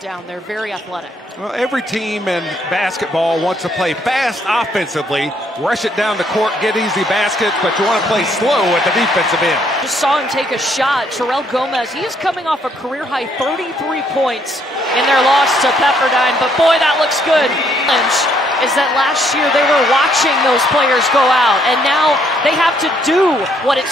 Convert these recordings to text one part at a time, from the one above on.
down. They're very athletic. Well, every team in basketball wants to play fast offensively, rush it down the court, get easy baskets, but you want to play slow at the defensive end. Just saw him take a shot. Terrell Gomez, he is coming off a career high 33 points in their loss to Pepperdine, but boy, that looks good. Lynch is that last year they were watching those players go out, and now they have to do what it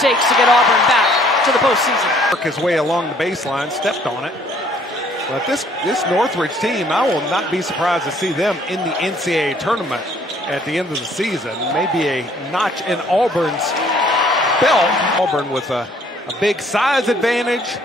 takes to get Auburn back to the postseason. Work his way along the baseline, stepped on it. But this this Northridge team, I will not be surprised to see them in the NCAA tournament at the end of the season. Maybe a notch in Auburn's belt. Auburn with a, a big size advantage.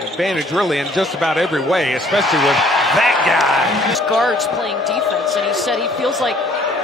Advantage really in just about every way, especially with that guy. His guards playing defense, and he said he feels like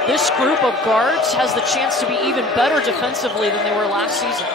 this group of guards has the chance to be even better defensively than they were last season.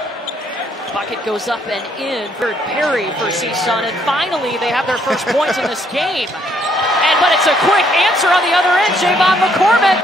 Bucket goes up and in. Third Perry for CSUN. And finally, they have their first points in this game. And But it's a quick answer on the other end. J'Von McCormick.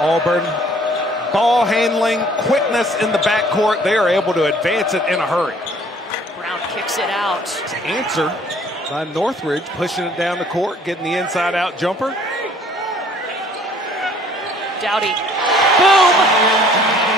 Auburn, ball handling, quickness in the backcourt. They are able to advance it in a hurry. Brown kicks it out. Answer by Northridge, pushing it down the court, getting the inside out jumper. Doughty. Boom!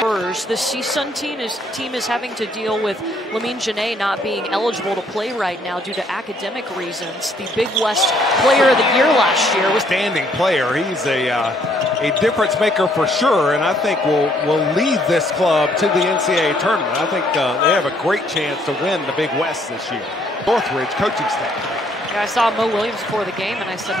The CSUN team is, team is having to deal with Lamine Diane not being eligible to play right now due to academic reasons. The Big West Player of the Year last year was standing player. He's a uh, a difference maker for sure, and I think will will lead this club to the NCAA tournament. I think uh, they have a great chance to win the Big West this year. Northridge coaching staff. Yeah, I saw Mo Williams before the game, and I said,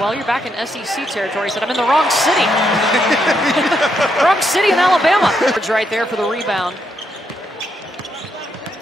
"Well, you're back in SEC territory." He said, "I'm in the wrong city, wrong city in Alabama." Right there for the rebound.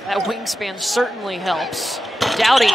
That wingspan certainly helps. Doughty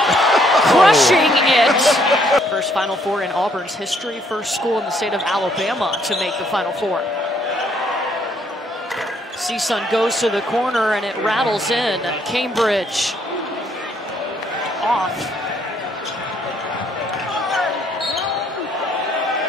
crushing it. First Final Four in Auburn's history. First school in the state of Alabama to make the Final Four. CSUN goes to the corner and it rattles in. Cambridge off.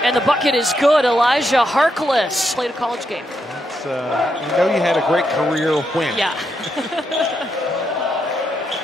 And the bucket is good. Elijah Harkless played a college game. Uh, you know you had a great career when. Yeah.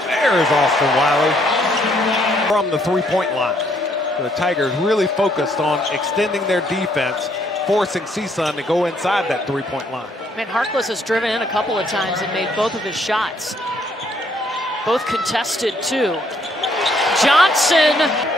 there is Austin Wiley from the three-point line. The Tigers really focused on extending their defense, forcing CSUN to go inside that three-point line. Man, Harkless has driven in a couple of times and made both of his shots. Both contested, too. Johnson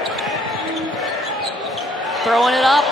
Throwing it up.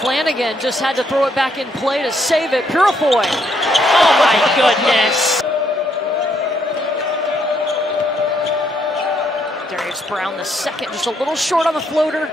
Flanigan just had to throw it back in play to save it. Purifoy. Oh my goodness. Darius Brown, the second, just a little short on the floater.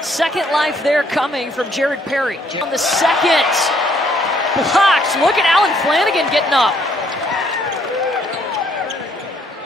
Second life there coming from Jared Perry. On the second. Blocks. Look at Allen Flanigan getting up.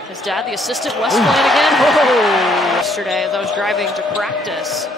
His dad, the assistant, Wes Flanigan. Whoa. Yesterday, as I was driving to practice.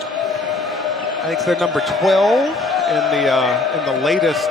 I think they're number 12 in the uh, in the latest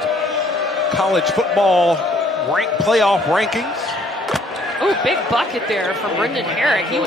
college football rank playoff rankings. Ooh, big bucket there from Brendan Herrick. He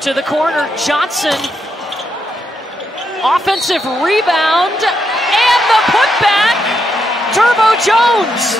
to the corner, Johnson. Offensive rebound and the putback. Turbo Jones.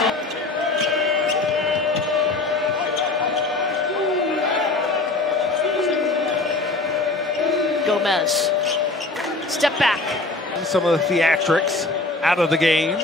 Gomez Step back. Some of the theatrics out of the game.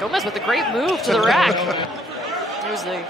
Gomez with a great move to the rack. Here's the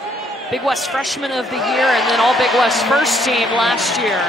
Big West Freshman of the Year and then All Big West first team last year.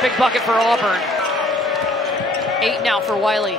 Big bucket for Auburn. Eight now for Wiley.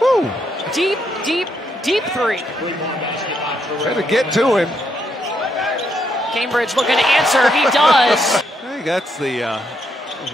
Woo. Deep, deep, deep three. Better get to him. Cambridge looking to answer. He does. I think that's the uh,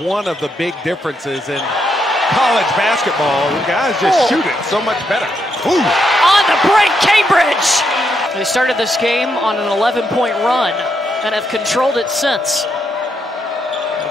one of the big differences in college basketball. The guys just oh. shoot it so much better. Ooh. On the break, Cambridge. They started this game on an 11-point run and have controlled it since.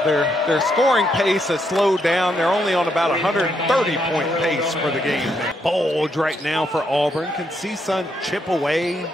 Their, their scoring pace has slowed down. They're only on about 130 point pace for the game. Bulge right now for Auburn. Can see CSUN chip away,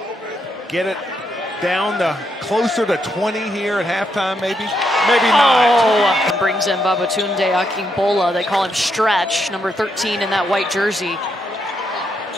get it down to closer to 20 here at halftime, maybe? Maybe not. Oh, brings in Babatunde Akingbola. They call him Stretch, number 13 in that white jersey.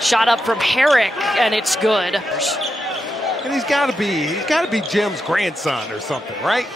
Shot up from Herrick, and it's good. And he's got to be he's got to be Jim's grandson or something, right?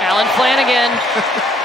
Allen Flanigan.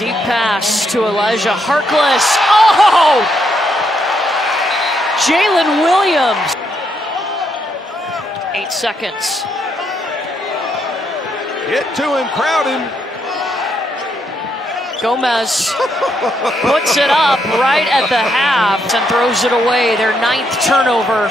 Deep pass to Elijah Harkless. Oh! Jalen Williams. Eight seconds. Get to him, crowd him. Gomez puts it up right at the half and throws it away. Their ninth turnover.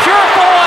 Purifoy.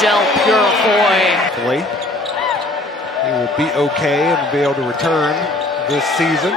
D'Angelo Purifoy. He will be okay and will be able to return this season.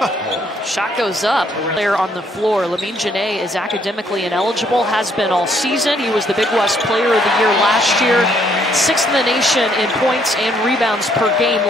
Shot goes up. Player on the floor. Lamine Diane is academically ineligible, has been all season. He was the Big West Player of the Year last year, sixth in the nation in points and rebounds per game.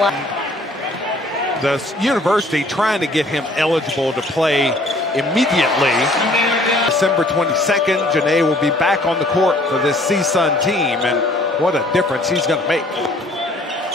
The university trying to get him eligible to play immediately. December 22nd, Diane will be back on the court for this CSUN team, and what a difference he's going to make.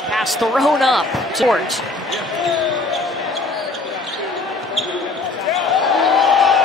Pass thrown up. Court.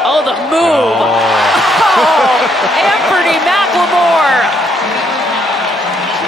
Oh, the move. Oh, oh Anfernee McLemore.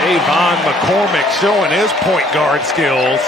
J'Von McCormick showing his point guard skills.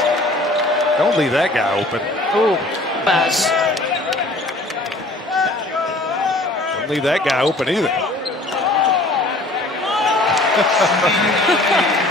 Don't leave that guy open. Ooh, pass. Don't leave that guy open either.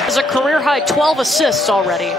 Has a career high 12 assists already.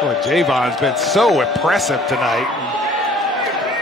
Boy, J'Von's been so impressive tonight.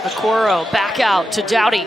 Okoro back out to Doughty.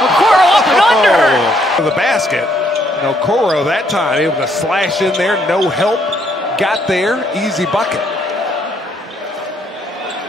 Okoro up and oh, under. The basket. And Okoro that time able to slash in there, no help. Got there, easy bucket.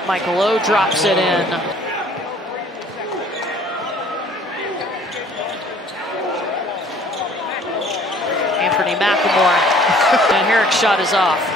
Michael O drops it in. Anfernee McLemore. and Herrick's shot is off.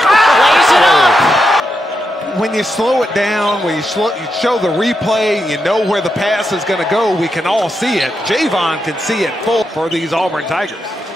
Lays it up. Oh. When you slow it down, when you, slow, you show the replay, you know where the pass is going to go. We can all see it. J'Von can see it full for these Auburn Tigers.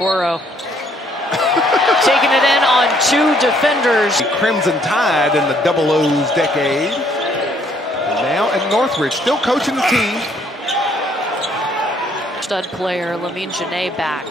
Okoro taking it in on two defenders. The Crimson Tide in the double O's decade. And now at Northridge, still coaching the team. Stud player Lamine Diane back.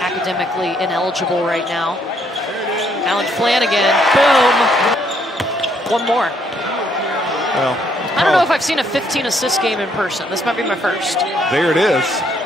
Academically ineligible right now. Allen Flanigan, boom. One more. Well, I don't know if I've seen a 15 assist game in person. This might be my first. There it is.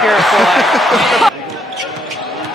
Purifoy.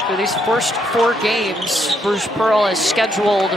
For these first four games, Bruce Pearl has scheduled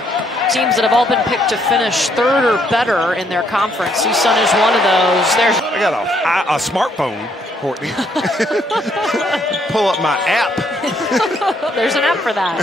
teams that have all been picked to finish third or better in their conference. CSUN is one of those. There's I got a, a smartphone, Courtney. Pull up my app. There's an app for that.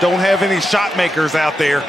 Don't have any shot makers out there.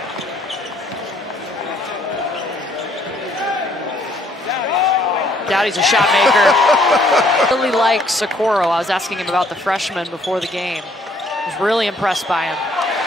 Doughty's a shot maker. really likes Okoro. I was asking him about the freshman before the game. I was really impressed by him.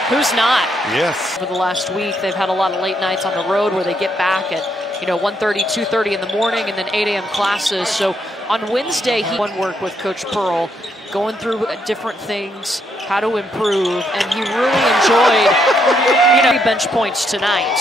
Who's not? Yes. For the last week, they've had a lot of late nights on the road where they get back at, you know, 1.30, 2.30 in the morning and then 8 a.m. classes. So on Wednesday, he won work with Coach Pearl, going through different things, how to improve, and he really enjoyed, you know, bench points tonight.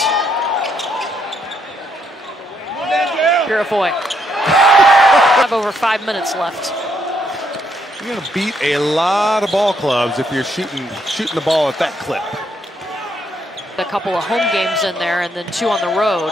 Purifoy. Have over five minutes left. You're going to beat a lot of ball clubs if you're shooting shooting the ball at that clip. A couple of home games in there and then two on the road.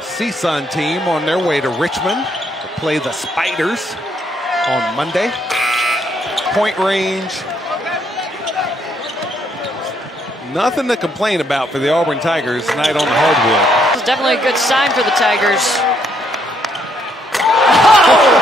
CSUN team on their way to Richmond to play the Spiders on Monday. Point range. Nothing to complain about for the Auburn Tigers tonight on the hardwood is definitely a good sign for the Tigers. Oh!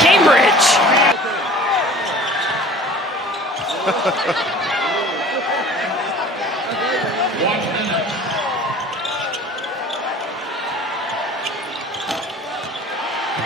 Cambridge.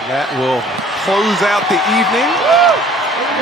that will close out the evening.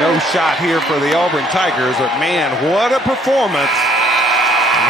No shot here for the Auburn Tigers, but man, what a performance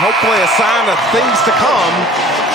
Hopefully a sign of things to come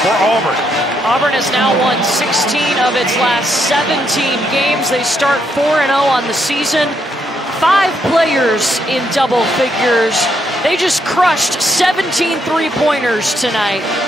for Auburn. Auburn has now won 16 of its last 17 games. They start 4 0 on the season. Five players in double figures. They just crushed 17 three pointers tonight.